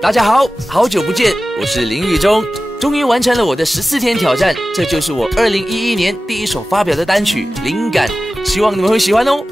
大家好，好久不见，我是林宇中，终于完成了我的十四天挑战，这就是我二零一一年第一首发表的单曲《灵感》，希望你们会喜欢哦。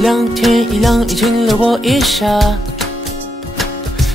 两天一亮，你亲了我一下，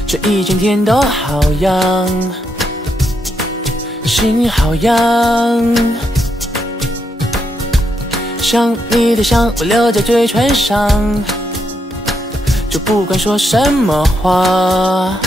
这一整天都好痒，心好痒，想你的香我留在嘴唇上。不管说什么话，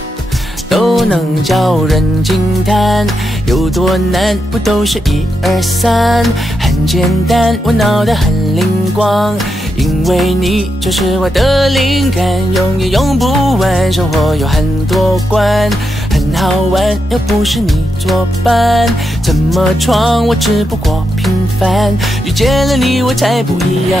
都能叫人惊叹。有多难？不都是一二三？很简单，我脑袋很灵光，因为你就是我的灵感，用也用不完。生活有很多关，很好玩，又不是你作伴。怎么闯？我只不过平凡，遇见了你，我才不一样。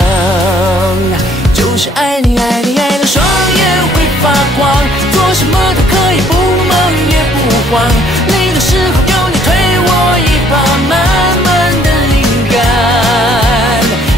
就是爱你，爱你，爱的双眼会发光，做什么都可以，不忙也不慌。累的时候有你推我一把，满满的灵感。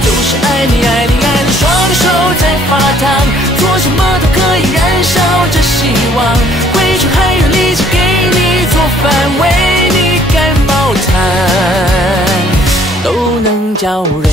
就是爱你，爱你，爱的双手在发烫，做什么都可以，燃烧着希望。回去还有力气给你做饭，为你盖毛毯，都能叫人。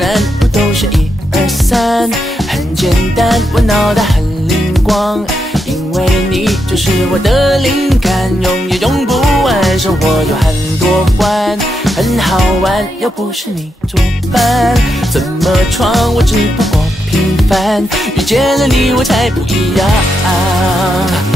难？不都是一二三？很简单，我脑袋很灵光，因为你就是我的灵感，用也用不完。生活有很多关，很好玩，要不是你作伴，怎么闯？我只不过平凡，遇见了你，我才不一样。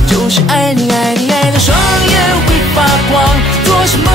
就是爱你，爱你，爱的双眼会发光，做什么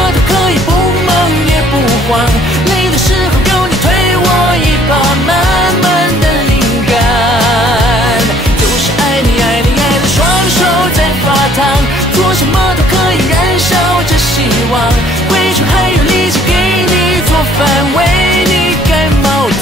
望。回去还有力气给你做饭，为你盖毛毯。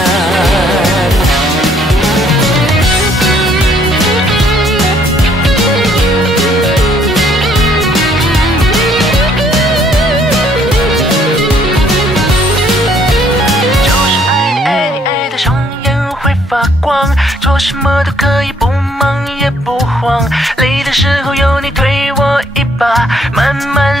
就是爱你，爱你，爱到双眼会发光，做什么都可以，不忙也不慌，累的时候有你推我一把，慢慢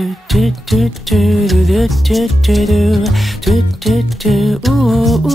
嘟嘟嘟嘟嘟嘟嘟嘟嘟嘟嘟嘟呜呜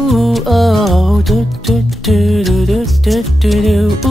哦，嘟嘟嘟嘟嘟嘟嘟嘟呜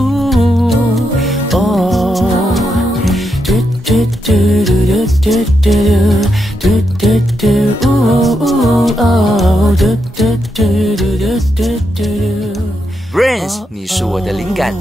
哦，嘟嘟嘟嘟嘟嘟嘟嘟嘟呜呜哦，嘟嘟嘟嘟嘟嘟嘟。Brains，你是我的灵感。